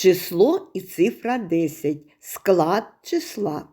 число і цифра 10, склад числа.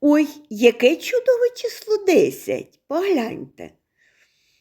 Ой, яке чудове число 10. Погляньте.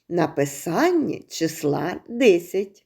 Написання числа 10.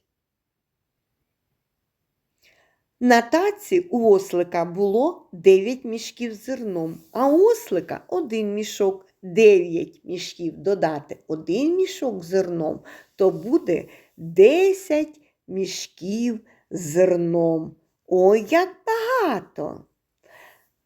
На таці у ослика було 9 мішків з зерном, а у ослика один мішок. 9 мішків додати один мішок з зерном, то буде 10 мішків зерном. Ой, як багато!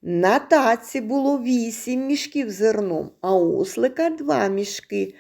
На таці було 8 мішків зерном, а ослика 2 мішки.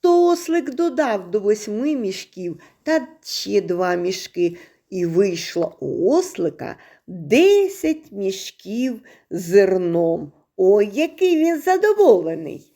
То ослик додав до 8 мішків та ще 2 мішки. І вийшло у ослика 10 мішків зерном. Ой, який він задоволений.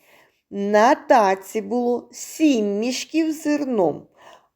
На таці було 7 мішків зерном,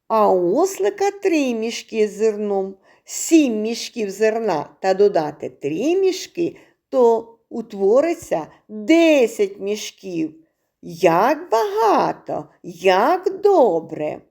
а у ослика 3 мішки зерном. 7 мішків зерна та додати 3 мішки, то утвориться 10 мішків. Як багато, як добре.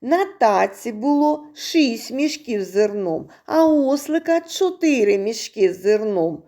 На таці було шість мішків з зерном, а ослика чотири мішки з зерном.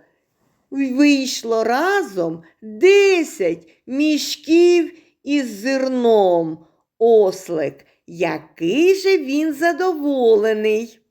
Вийшло разом десять мішків із зерном. Ослик, який же він задоволений.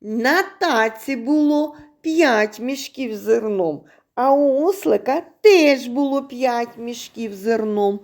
На таці було п'ять мішків зерном, а у ослика теж було п'ять мішків зерном.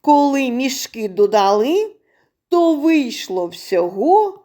Коли мішки додали, то вийшло всього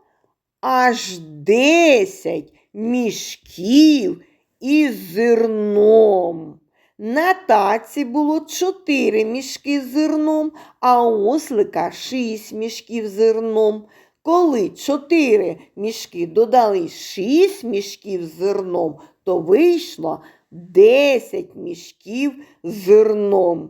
аж десять мішків із зерном. На таці було чотири мішки з зерном, а у ослика шість мішків зерном. Коли чотири мішки додали шість мішків з зерном, то вийшло десять мішків з зерном.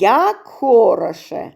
Як хороше!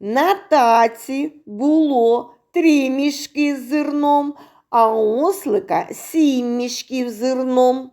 На таці було три мішки з зерном, а у ослика сім мішків з зерном.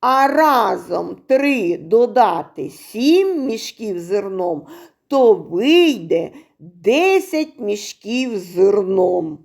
А разом три додати сім мішків зерном, то вийде десять мішків з зерном.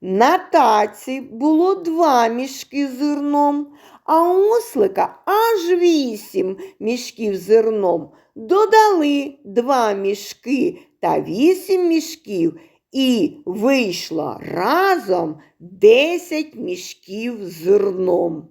На таці було два мішки зерном, а у ослика аж вісім мішків зерном. Додали два мішки та вісім мішків, і вийшло разом десять мішків зерном.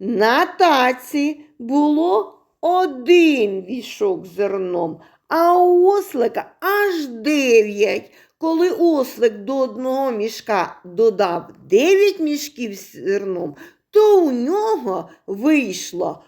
На таці було один вішок з зерном, а у ослика аж дев'ять. Коли ослик до одного мішка додав дев'ять мішків з зерном, то у нього вийшло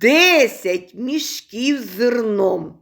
десять мішків з зерном.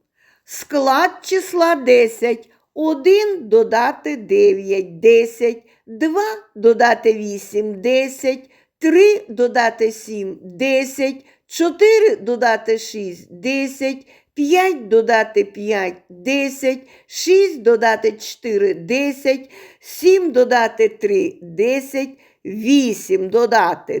Склад числа 10. 1 додати 9, 10, 2 додати 8, 10, 3 додати 7, 10, 4 додати 6, 10, 5 додати 5, 10, 6 додати 4, 10, 7 додати 3, 10, 8 додати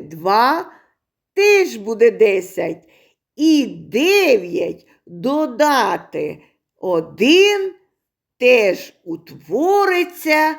2, теж буде 10. І 9 додати 1 теж утвориться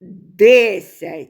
10.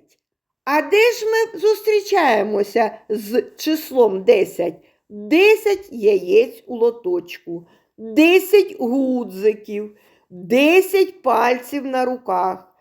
А де ж ми зустрічаємося з числом 10? 10 яєць у лоточку, 10 гудзиків, 10 пальців на руках,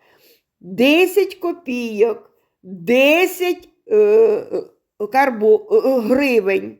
10 копійок, 10 е, е, карбо, е, гривень.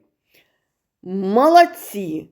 Молодці.